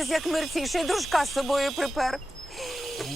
валятись, як мерці, ще й дружка з собою припер.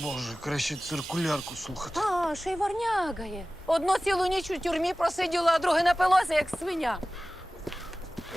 Боже, краще циркулярку слухати. А, ще й варнягає. Одну цілу ніч у тюрмі просиділа, а друге напилося, як свиня.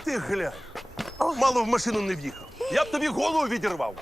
Ти глянь. Мало в машину не в'їхав. Я б тобі голову відірвав.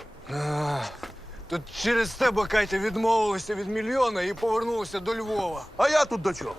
Тут через тебе Катя відмовилася від мільйона і повернулася до Львова. А я тут до чого?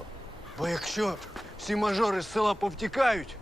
Бо якщо всі мажори з села повтікають,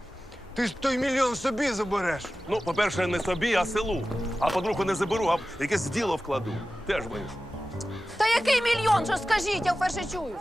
ти ж той мільйон собі забереш. Ну, по-перше, не собі, а селу. А по-друге, не заберу, а якесь діло вкладу. Теж боюсь. Та який мільйон? Що скажіть, я вперше чую.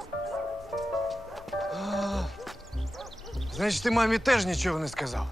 Значить, ти мамі теж нічого не сказав.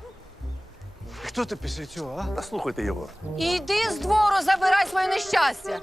Хто ти після цього, а? Та слухайте його. Іди з двору, забирай своє нещастя.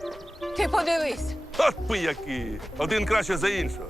Ти подивись. От пияки. Один краще за іншого.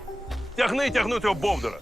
Тягни, тягну цього бовдора.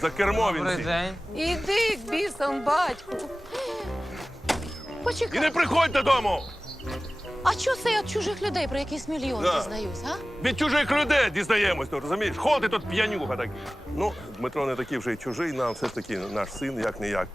За кермо він Добрий сів. день. Іди к бісам, батьку. І Почекай. не приходь додому! А чого це я від чужих людей про якийсь мільйон Да. дізнаюсь, а? Від чужих людей дізнаємось, ну, розумієш? Ходить тут п'янюга такий. Ну, Дмитро не такий вже й чужий, нам все ж таки наш син, як не як.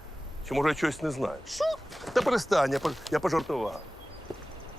Чи може я щось не знаю? Що? Та перестань, я, я пожартував.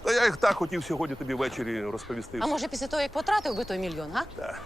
Та я їх так хотів сьогодні тобі ввечері розповісти. А може після того, як потратив би той мільйон, а? Та.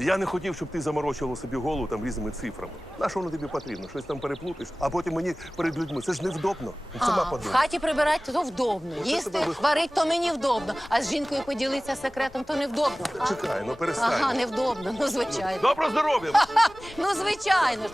Я не хотів, щоб ти заморочувала собі голову там різними цифрами. На що воно тобі потрібно? Щось там переплутаєш, а потім мені перед людьми. Це ж невдобно. Ну, Сама А, в подумай. хаті прибирати то вдобно. Їсти, тебе ви- варить то мені вдобно. А з жінкою поділитися секретом то невдобно. Чекай, ну перестань. Ага, невдобно, ну звичайно. Добро здоров'я! Ну звичайно ж.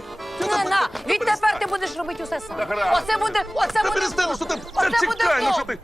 На, на, відтепер ти будеш робити усе сам. Та гаразд. Оце буде, оце Та буде перестань, ну, що ти? Та Оце буде чекай, ну що вдобно. ти?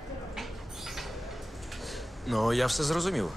Ну, я все зрозумів.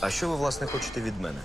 А що ви, власне, хочете від мене?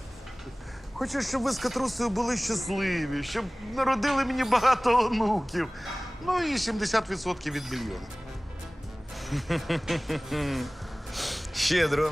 Хочу, щоб ви з Катрусею були щасливі, щоб народили мені багато онуків. Ну і 70% від мільйона. Щедро.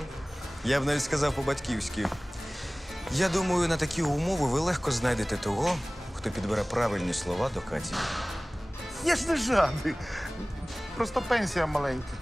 Я б навіть сказав по-батьківськи. Я думаю, на такі умови ви легко знайдете того, хто підбере правильні слова до Каті. Я ж не жадний. Просто пенсія маленька.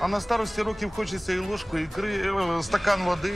А на старості років хочеться і ложку ікри, е, стакан води.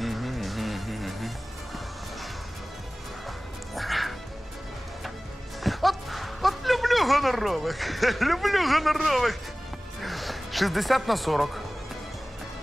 От, гонорових. Люблю гонорових. 60 на 40.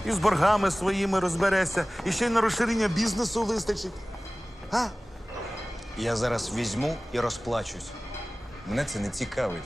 І з боргами своїми розбереться, і ще й на розширення бізнесу вистачить. А? Я зараз візьму і розплачусь. Мене це не цікавить.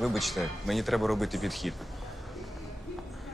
Вибачте, мені треба робити підхід.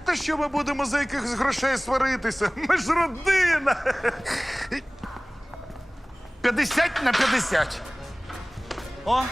Та що ми будемо за якихось грошей сваритися? Ми ж родина. 50 на 50. О!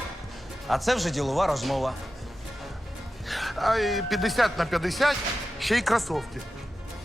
А це вже ділова розмова. А і 50 на 50 ще й кросовки.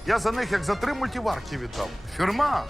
Я за них як за три мультиварки віддав. Фірма.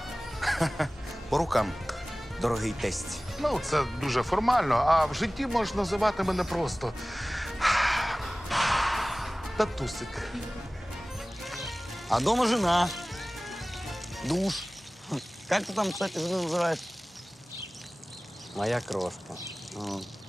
По рукам, дорогий тесть. Ну, це дуже формально, а в житті можеш називати мене просто. Татусик. А дома жена. Душ. Как ты там, кстати, жену называешь? Моя крошка.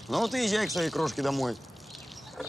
Ну вот и езжай к своей крошке домой.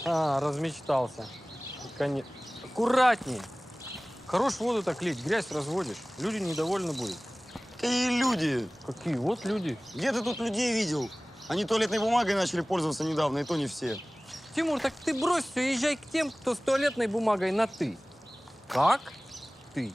А, размечтался. Коне... Аккуратнее. Хорош воду так лить, грязь разводишь. Люди недовольны будут. Какие люди? Какие? Вот люди. Где ты тут людей видел? Они туалетной бумагой начали пользоваться недавно, и то не все. Тимур, так ты брось все, езжай к тем, кто с туалетной бумагой на «ты». Как? Ты.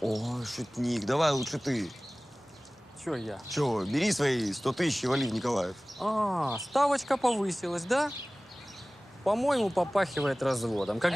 Ой, шутник, давай лучше ты. Чё я? Че, бери свои 100 тысяч и вали в Николаев. А, ставочка повысилась, да? По-моему, попахивает разводом. Как...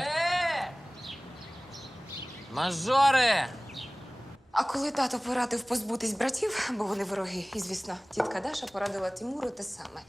Мажоры! А коли тато порадив позбутись братів, бо вони вороги, і звісно, тітка Даша порадила Тимуру те саме.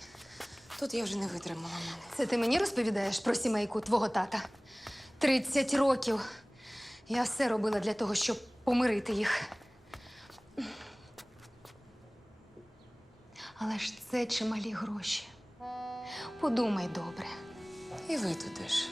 Тут я вже не витримала мами. Це ти мені розповідаєш про сімейку твого тата? 30 років. Я все робила для того, щоб помирити їх. Але ж це чималі гроші. Подумай добре. І ви туди ж.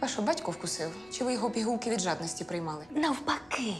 А що, батько вкусив? Чи ви його пігулки від жадності приймали? Навпаки,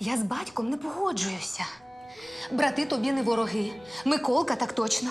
я з батьком не погоджуюся. Брати тобі не вороги, Миколка так точно.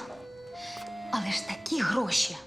Але ж такі гроші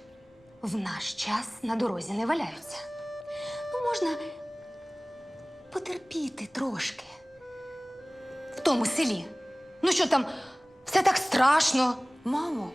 в наш час на дорозі не валяються. Ну, можна потерпіти трошки. В тому селі. Ну що там, все так страшно. Мамо,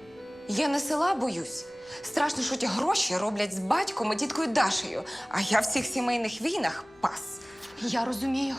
я не села боюсь. Страшно, що ті гроші роблять з батьком і тіткою Дашею, а я в цих сімейних війнах пас. Я розумію.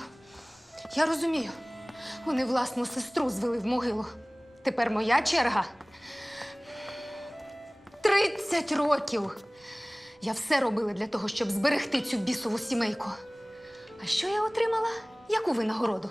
Я розумію. Вони власну сестру звели в могилу. Тепер моя черга. 30 років. Я все робила для того, щоб зберегти цю бісову сімейку. А що я отримала? Яку винагороду?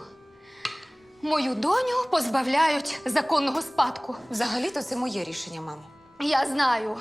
Мою доню позбавляють законного спадку. Взагалі-то це моє рішення, мамо. Я знаю.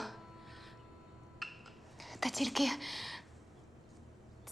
Та тільки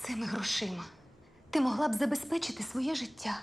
цими грошима ти могла б забезпечити своє життя.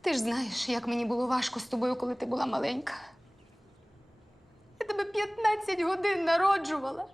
Ти ж знаєш, як мені було важко з тобою, коли ти була маленька. Я тебе 15 годин народжувала.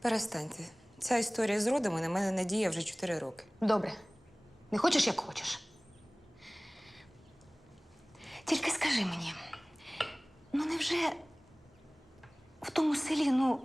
Перестаньте. Ця історія з родами на мене не діє вже 4 роки. Добре. Не хочеш, як хочеш. Тільки скажи мені, ну невже в тому селі, ну,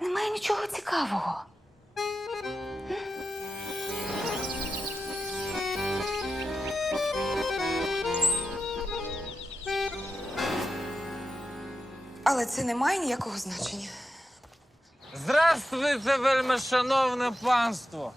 немає нічого цікавого? Але це не має ніякого значення. Здравствуйте, вельмишановне панство.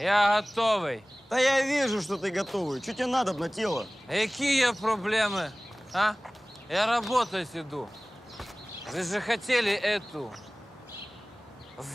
Я готовий. Да я вижу, что ты готовый. Что тебе надо на тело? Які є проблеми? А? Я работать иду. Вы же хотели эту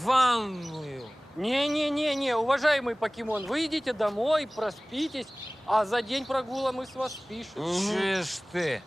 ванную. Не-не-не-не, уважаемый покемон, вы идите домой, проспитесь, а за день прогула мы с вас спишем. Чуєш ти,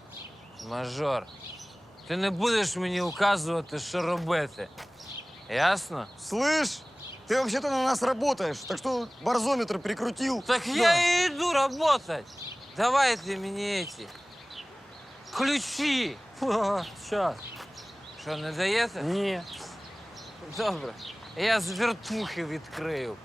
мажор? Ти не будеш мені указувати, що робити. Ясно? Слышь, ты вообще-то на нас работаешь, так что барзометр прикрутил. Так я і йду работать. Давайте мені эти ключі. Сейчас. Що, не даєте? Не. Добре. Я з вертухи відкрию.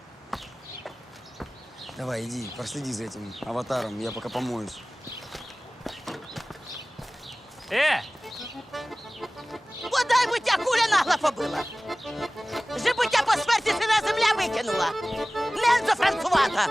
Давай, иди, проследи за этим аватаром, я пока помоюсь. Е! Подай би тя куля нагла побила. Францувата.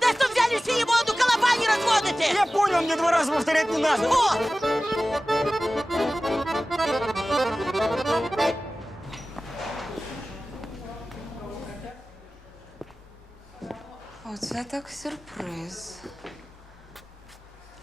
Де ж то взяли всі її молоду калабані розводити? Я понял, мне два раза повторять не надо. О! Оце так сюрприз.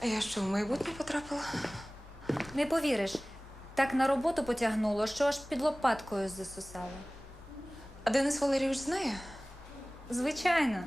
А я що, в майбутнє потрапила? Не повіриш, так на роботу потягнуло, що аж під лопаткою засосало. А Денис Валерійович знає? Звичайно,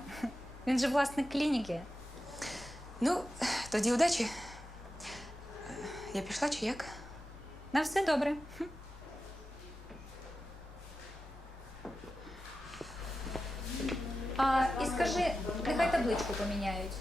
він же власник клініки. Ну, тоді удачі. Я пішла чи як? На все добре. А, і скажи, нехай табличку поміняють.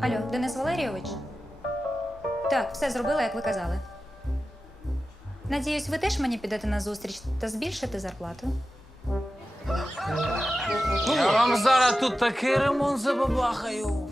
Алло, Денис Валерійович? Так, все зробила, як ви казали. Надіюсь, ви теж мені підете на зустріч та збільшите зарплату. Я вам зараз тут такий ремонт забабахаю.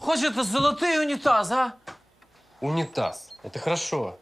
Хочете золотий унітаз, а? Унитаз. Это хорошо.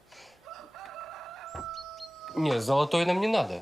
Не, золотой нам не надо.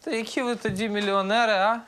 Та які ви тоді мільйонери, а?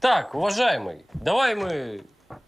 Так, уважаемый, давай мы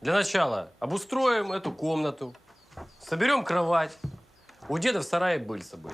для начала обустроим эту комнату, соберем кровать. У деда в сарае быль с собой.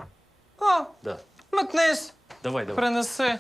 О, Да. метнись, Давай, давай. принеси.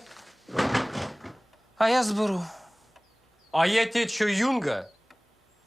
А я зберу. А я тебе что, юнга?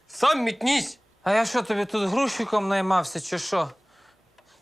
Сам метнись. А я що тобі тут грузчиком наймався, чи що?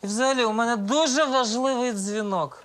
І взагалі у мене дуже важливий дзвінок.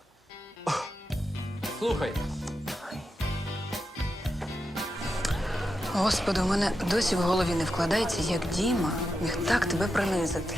Слухай, Господи, у мене досі в голові не вкладається, як Діма міг так тебе принизити.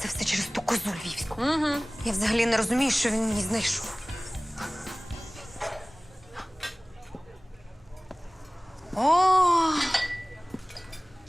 Це все через ту козу львівську. Угу. Я взагалі не розумію, що він мені знайшов. О!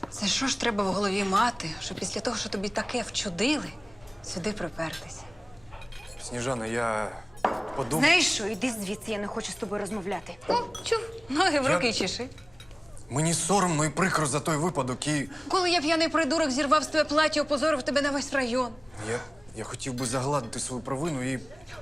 Це що ж треба в голові мати, щоб після того, що тобі таке вчудили, сюди припертися? Сніжана, я подумав. Знаєш що, іди звідси, я не хочу з тобою розмовляти. О, чув, ноги в руки чеши. Мені соромно і прикро за той випадок, і Коли я п'яний придурок зірвав з тебе плаття, опозорив тебе на весь район. я, Я хотів би загладити свою провину і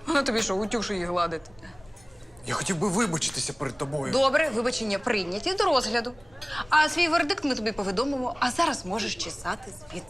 Вона тобі що, утюж її гладити? я хотів би вибачитися перед тобою. Добре, вибачення прийняті до розгляду. А свій вердикт ми тобі повідомимо, а зараз можеш чесати звідси.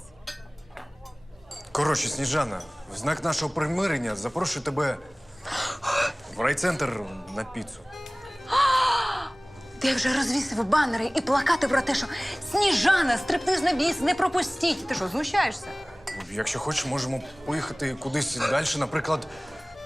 Коротше, Сніжана, в знак нашого примирення запрошую тебе в райцентр на піцу. Ти вже розвісив банери і плакати про те, що Сніжана, стриптиз на біс, не пропустіть. Ти що, знущаєшся? Якщо хочеш, можемо поїхати кудись далі, наприклад,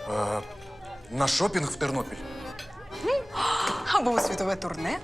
е, на шопінг в Тернопіль. Або у світове турне.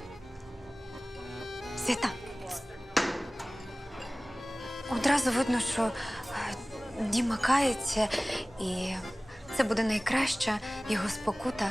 Свята. Одразу видно, що е, Діма кається, і це буде найкраща його спокута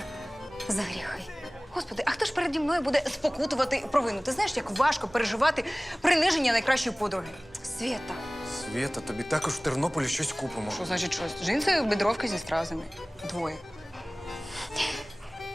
за гріхи. Господи, а хто ж переді мною буде спокутувати провину? Ти знаєш, як важко переживати приниження найкращої подруги? Свята. Свєта, тобі також в Тернополі щось купимо. Що значить щось? Джинси, бедровки зі стразами. Двоє.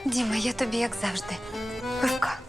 Діма, я тобі як завжди. Пивка.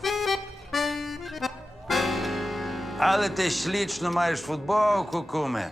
Але ти ж лічно маєш футболку, куме.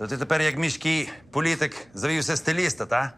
То ти тепер, як міський політик, завівся стиліста, та?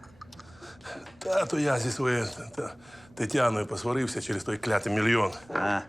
Та то я зі своєю та, Тетяною посварився через той клятий мільйон. А.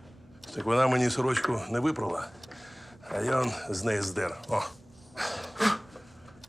Так вона мені сорочку не випрала, а я он з неї здер. О.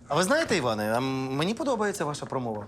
А ви знаєте, Іване, а м- мені подобається ваша промова.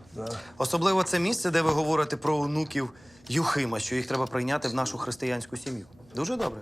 Особливо це місце, де ви говорите про онуків Юхима, що їх треба прийняти в нашу християнську сім'ю. Дуже добре.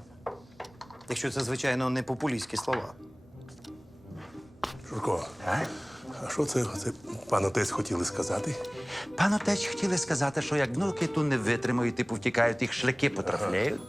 Якщо це, звичайно, не популістські слова. Шурко, а що це, це пан отець хотіли сказати? Пан отець хотіли сказати, що як внуки ту не витримають, типу втікають, їх шляки потрафляють.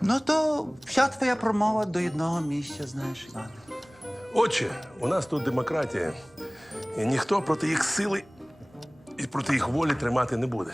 Ну то вся твоя промова до одного місця, знаєш, Іван. Отче, у нас тут демократія, і ніхто проти їх сили і проти їх волі тримати не буде.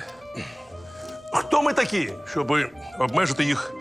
Хто ми такі, щоб обмежити їх,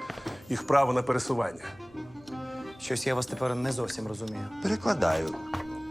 їх право на пересування? Щось я вас тепер не зовсім розумію. Перекладаю.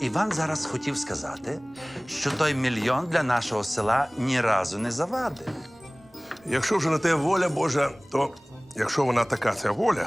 Іван зараз хотів сказати, що той мільйон для нашого села ні разу не завадив. Якщо вже на те воля Божа, то якщо вона така ця воля,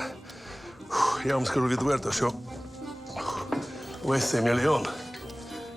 я вам скажу відверто, що весь цей мільйон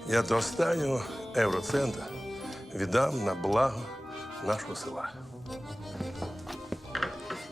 я до останнього евроцента віддам на благо нашого села.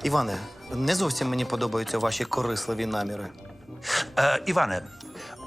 Іване, не зовсім мені подобаються ваші корисливі наміри. Е, Іване,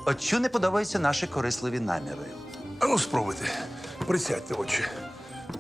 от не подобаються наші корисливі наміри? А ну спробуйте. Присядьте, отче.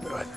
Давайте.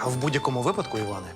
А в будь-якому випадку, Іване,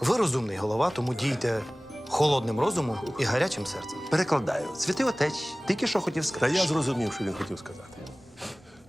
ви розумний голова, тому дійте холодним розумом і гарячим серцем. Перекладаю. Святий отець тільки що хотів Та сказати. я зрозумів, що він хотів сказати.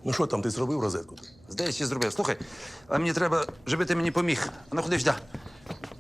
Ну що там, ти зробив розетку? Здається, зробив. Слухай, а мені треба, щоб ти мені поміг. А Ну, ходи сюди.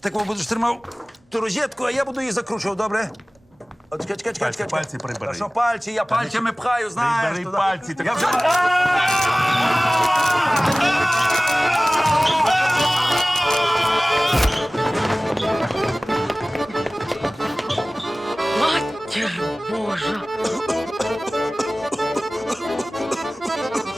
Так ви будеш тримав ту розетку, а я буду її закручував, добре? От, чекай, чекай, чекай, Пальці, чекай. пальці прибери. Та що пальці? Я пальцями пхаю, знаєш. бери туди. пальці, так- Я вже...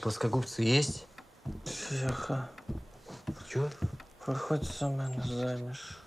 плоскогубцы есть? Тихо. Чё? Приходь за мене заміж.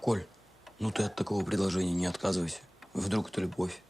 Коль, ну ты от такого предложения не отказывайся. Вдруг это любовь.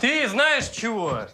Ты знаешь чего?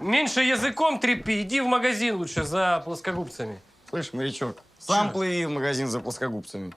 Меньше языком трепи, иди в магазин лучше за плоскогубцами. Слышь, морячок, сам плыви в магазин за плоскогубцами.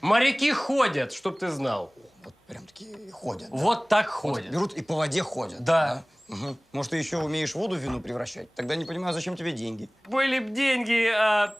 Моряки ходят, чтоб ты знал. Вот прям такие ходят. Вот так ходят. Берут и по воде ходят. Да. Мгм. Может, ты еще умеешь воду в вино превращать? Тогда не понимаю, зачем тебе деньги. Были б деньги, а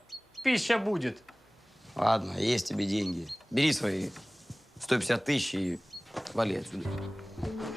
пища будет. Ладно, есть тебе деньги. Бери свои 150 тысяч и вали отсюда.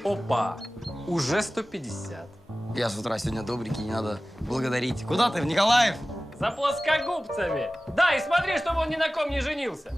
Опа, уже 150. Я с утра сегодня добренький, не надо благодарить. Куда ты, в Николаев? За плоскогубцами. Да, и смотри, чтобы он ни на ком не женился.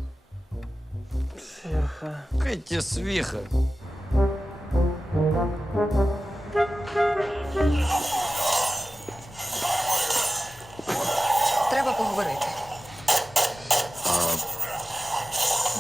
Какая тебе свеха. Треба поговорити.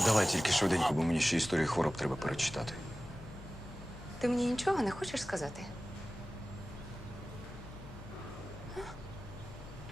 Давай тільки швиденько, бо мені ще історію хвороб треба перечитати. Ти мені нічого не хочеш сказати?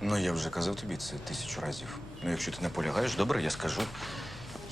Ну, я вже казав тобі це тисячу разів. Ну, якщо ти наполягаєш, добре, я скажу.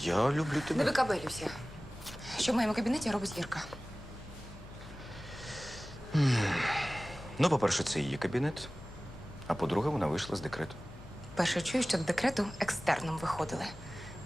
Я люблю Не тебе. викабелюйся. Що в моєму кабінеті робить Ірка? Ну, по-перше, це її кабінет. А по-друге, вона вийшла з декрету. Перше чую, що з декрету екстерном виходили.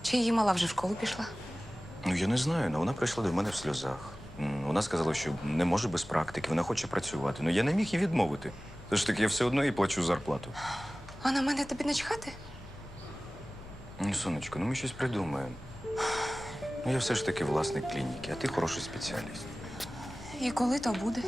Чи її мала вже в школу пішла? Ну, я не знаю, але вона прийшла до мене в сльозах. М, Вона сказала, що не може без практики, вона хоче працювати. Ну я не міг їй відмовити. Тож таки я все одно їй плачу зарплату. А на мене тобі начхати? Ну, сонечко, ну ми щось придумаємо. Ну, я все ж таки власник клініки, а ти хороший спеціаліст. І коли то буде?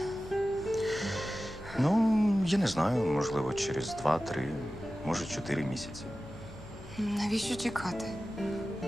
Ну, я не знаю, можливо, через два-три, може, чотири місяці. Навіщо чекати?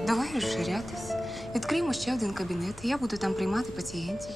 Давай розширятись. Відкриємо ще один кабінет, і я буду там приймати пацієнтів.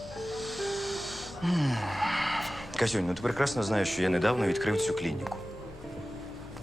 Касюнь, ну ти прекрасно знаєш, що я недавно відкрив цю клініку.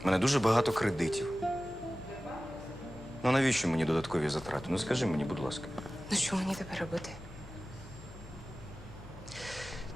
У мене дуже багато кредитів. Ну навіщо мені додаткові затрати? Ну скажи мені, будь ласка. Ну що мені тепер робити?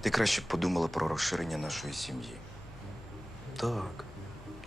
Ти краще б подумала про розширення нашої сім'ї. Так.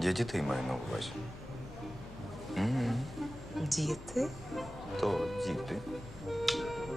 Я дітей маю на увазі. М, Діти? То діти.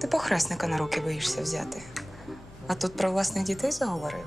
Ти похресника на руки боїшся взяти. А тут про власних дітей заговорив.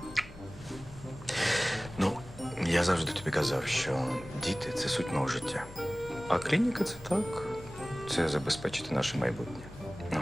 Ну, я завжди тобі казав, що діти це суть мого життя. А клініка це так. Це забезпечити наше майбутнє. Ну,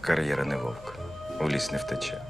кар'єра не вовк. У ліс не втече.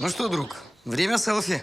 Ну что, друг, время селфи.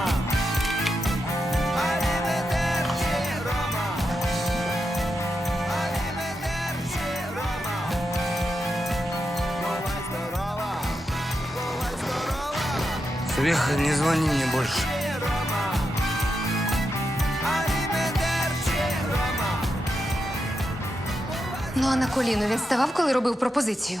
Коліно ставав, коли робив пропозицію.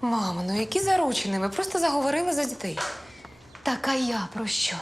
Мамо, ну які заручені? Ми просто заговорили за дітей. Так а я про що?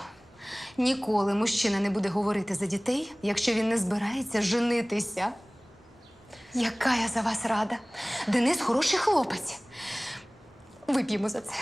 Ніколи мужчина не буде говорити за дітей, якщо він не збирається женитися. Яка я за вас рада. Денис хороший хлопець. Вип'ємо за це.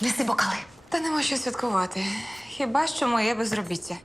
Неси бокали. Та нема що святкувати. Хіба що моє безробіття.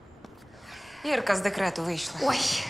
Ірка з декрету вийшла. Ой,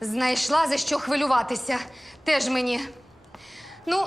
знайшла за що хвилюватися. Теж мені. Ну,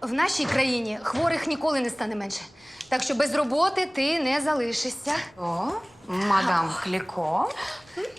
в нашій країні хворих ніколи не стане менше. Так що без роботи ти не залишишся. О, мадам Кліко.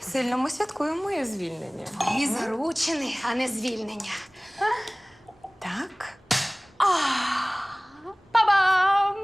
Сильно ми святкуємо моє звільнення. І заручений, а не звільнення. Так. Па-бам!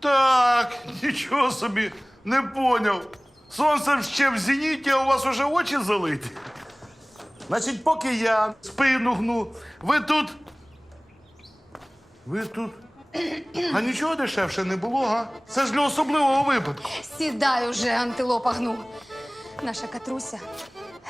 Так, нічого собі, не поняв. Сонце ще в зеніті, а у вас уже очі залиті. Значить, поки я спину гну, ви тут. Ви тут. А нічого дешевше не було, га? Це ж для особливого випадку. Сідай уже, антилопа гну. Наша Катруся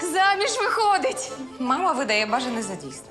заміж виходить. Мама видає бажане за дійсне.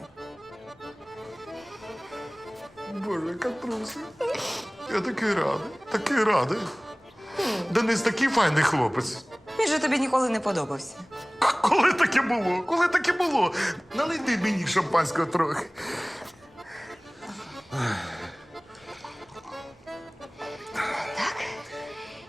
Боже, Катруся. Я такий радий, такий радий. Денис такий файний хлопець. Він же тобі ніколи не подобався. Коли таке було? Коли таке було? Налийте мені шампанського трохи.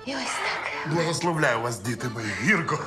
І ось так. Благословляю вас, діти мої. Гірко.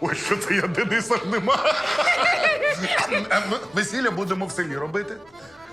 Ой, що це я Дениса ж нема. А в- Весілля будемо в селі робити.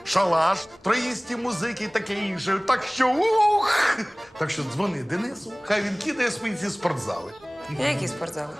Шалаш, троїсті музики і таке інше. Так що ух! Так що дзвони Денису, хай він кидає свої ці спортзали. Які спортзали?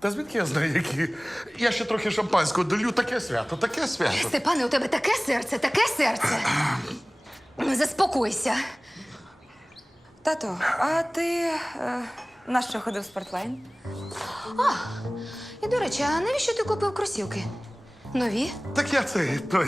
Та звідки я знаю, які? Я ще трохи шампанського долю, таке свято, таке свято. Степане, у тебе таке серце, таке серце. Заспокойся. Тато, а ти е, на що ходив в спортлайн? І до речі, а навіщо ти купив кросівки? Нові? Так я це той.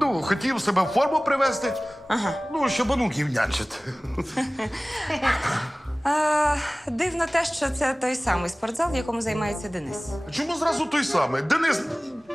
Ну, хотів себе в форму привести. Ага. Ну, щоб онуків нянчити. А, дивно те, що це той самий спортзал, в якому займається Денис. Чому зразу той самий? Денис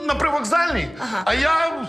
на привокзальній, а я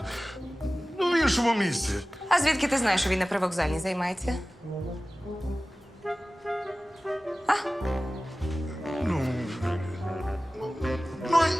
ну, в іншому місці. А звідки ти знаєш, що він на привокзальній займається? Ну,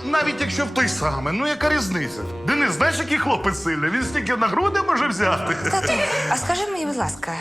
навіть якщо в той самий, ну яка різниця? Денис, знаєш, який хлопець сильний? Він стільки на груди може взяти. Тату, а скажи мені, будь ласка,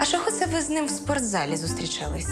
а чого це ви з ним в спортзалі зустрічались?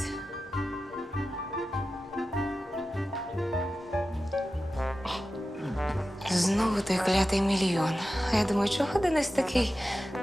Знову той клятий мільйон. А я думаю, чого Денис такий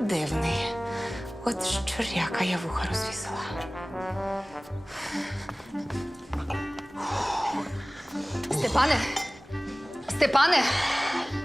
дивний? От щуряка я вуха розвісила. Степане, Степане,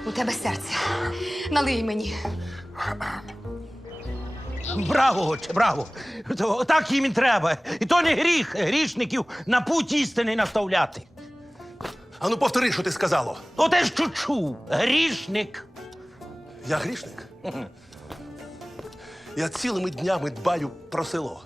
у тебе серце. Налий мені. Браво, отче, браво. То, так їм і треба. І то не гріх грішників на путь істини наставляти. Ану, повтори, що ти сказало. Оте ж чучу, грішник. Я грішник. Я цілими днями дбаю про село.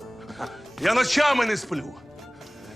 Я ночами не сплю.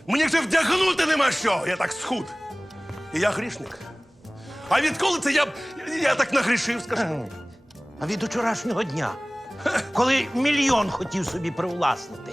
Мені вже вдягнути нема що. Я так схуд. Я грішник. А відколи це я, я так нагрішив, скажи? А від вчорашнього дня, коли мільйон хотів собі привласнити.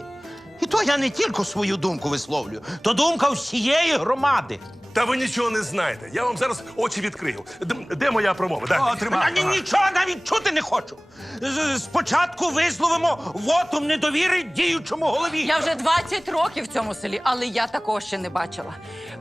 І то я не тільки свою думку висловлюю, то думка всієї громади. Та ви нічого не знаєте. Я вам зараз очі відкрию. Д- де моя промова? Дай. О, тримай. Ні, нічого навіть чути не хочу. З- Спочатку висловимо вотум недовіри діючому голові. Я вже 20 років в цьому селі, але я такого ще не бачила.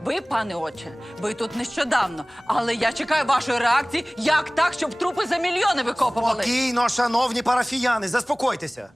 Ви, пане отче, ви тут нещодавно, але я чекаю вашої реакції, як так, щоб трупи за мільйони викопували. Спокійно, шановні парафіяни, заспокойтеся.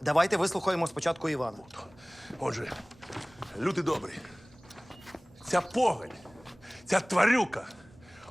Давайте вислухаємо спочатку Івана. Отже, люди добрі, ця погань, ця тварюка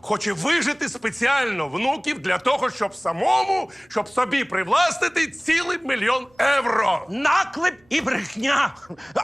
хоче вижити спеціально внуків для того, щоб самому, щоб собі привластити цілий мільйон євро. Наклеп і брехня.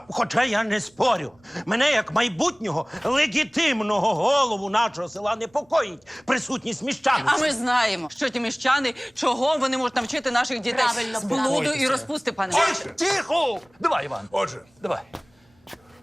Хоча я не спорю. Мене, як майбутнього легітимного голову нашого села, непокоїть присутність міщаниць. А ми знаємо, що ті міщани, чого вони можуть навчити наших дітей Правильно, з блуду і розпусти, пане. Отже, Тихо! Давай, Іван. Отже, Давай.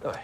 Давай.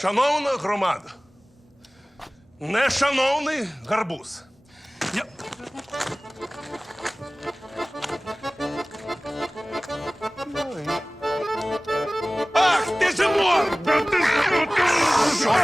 Шановна громада, нешановний гарбуз. Я... Ах, ти ж морда! Що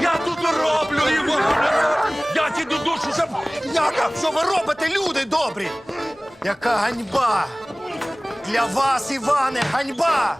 я, тут роблю, Іван! Я ті душу, щоб... Яка? Що ви робите, люди добрі? Яка ганьба! Для вас, Іване, ганьба!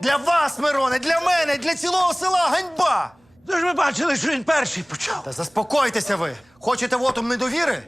Для вас, Мироне, для мене, для цілого села ганьба! Тож ви бачили, що він перший почав. Та заспокойтеся ви! Хочете вотум недовіри?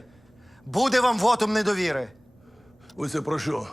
Буде вам вотум недовіри. Ви це про що?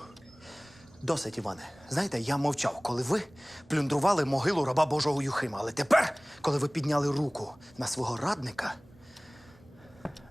Досить, Іване. Знаєте, я мовчав, коли ви плюндрували могилу раба Божого Юхима. Але тепер, коли ви підняли руку на свого радника,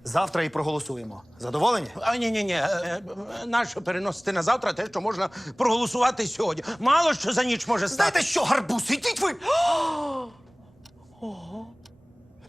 завтра і проголосуємо. Задоволені? А ні, ні, ні. Нащо переносити на завтра те, що можна проголосувати сьогодні? Мало що за ніч може стати. Знаєте що, гарбуз, ідіть ви!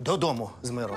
Додому з миром.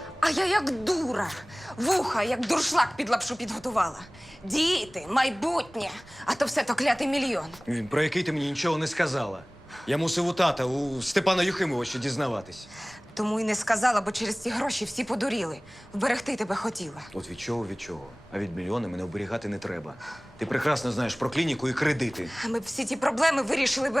А я як дура, вуха, як дуршлак під лапшу підготувала. Діти, майбутнє, а то все то клятий мільйон. Про який ти мені нічого не сказала. Я мусив у тата, у Степана Юхимова ще дізнаватись. Тому й не сказала, бо через ці гроші всі подуріли. Вберегти тебе хотіла. От від чого, від чого. А від мільйона мене оберігати не треба. Ти прекрасно знаєш про клініку і кредити. А ми б всі ті проблеми вирішили би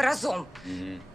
разом.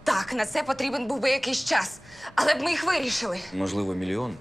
Так, на це потрібен був би якийсь час. Але б ми їх вирішили. Можливо, мільйон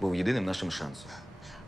був єдиним нашим шансом.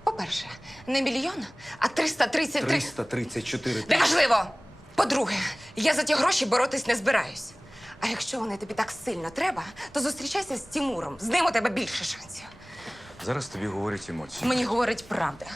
По-перше, не мільйон, а 333. 334 тисячі. Неважливо. По-друге, я за ті гроші боротись не збираюсь. А якщо вони тобі так сильно треба, то зустрічайся з Тімуром. З ним у тебе більше шансів. Зараз тобі говорять емоції. Мені говорить правда.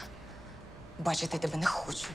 Бачити тебе не хочу.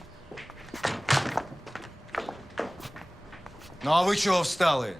Ну, а ви чого встали?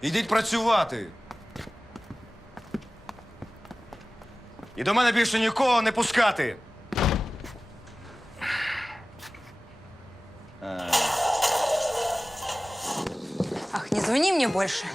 Ідіть працювати. І до мене більше нікого не пускати. Не больше.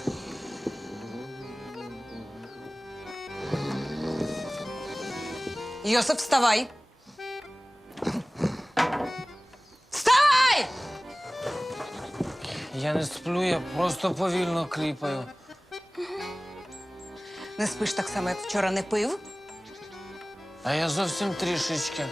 Йосип, вставай! Вставай! Я не сплю, я просто повільно кліпаю. Не спиш так само, як вчора не пив. А я зовсім трішечки.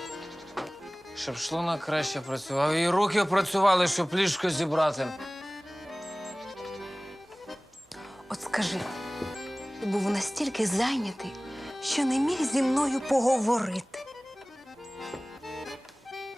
Щоб йшло на краще працював. І руки працювали, щоб ліжко зібрати. От скажи, ти був настільки зайнятий, що не міг зі мною поговорити.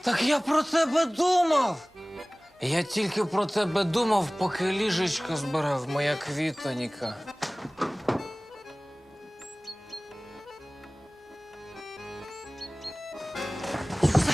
Так я про тебе думав. Я тільки про тебе думав, поки ліжечко збирав, моя квітоніка.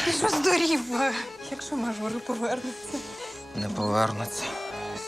Ти що здурів? Якщо мажори повернуться. Не повернеться.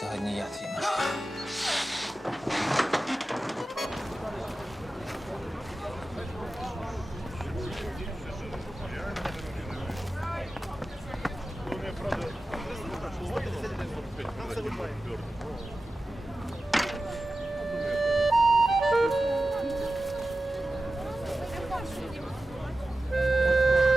Сьогодні я твій мажор.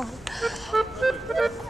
ハハハハ!